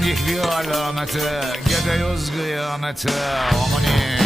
Bindik bir alamete Gidiyoruz kıyamete Amanin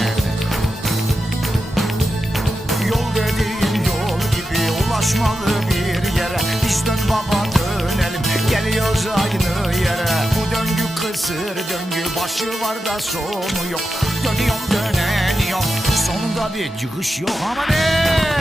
Yol dediğin yol gibi ulaşmalı bir yere. Biz dön baba dönelim. Geliyoruz aynı yere. Bu döngü kısır döngü başı var da sonu yok. Dönüyorum döneniyorum. Sonunda bir çıkış yok Amanin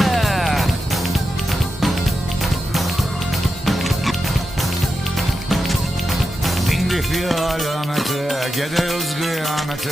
Bir alamete Gidiyoruz kıyamete.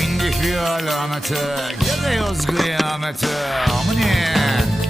Bindik bir alamete Gidiyoruz kıyamete. Amanin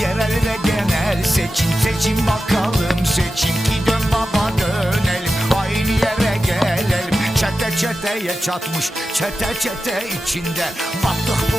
Yerel ve genel seçim seçim bakalım. Seçim Ki dön baba dönelim. Aynı yere gelelim. Çete çeteye çatmış çete çete içinde. Battık bu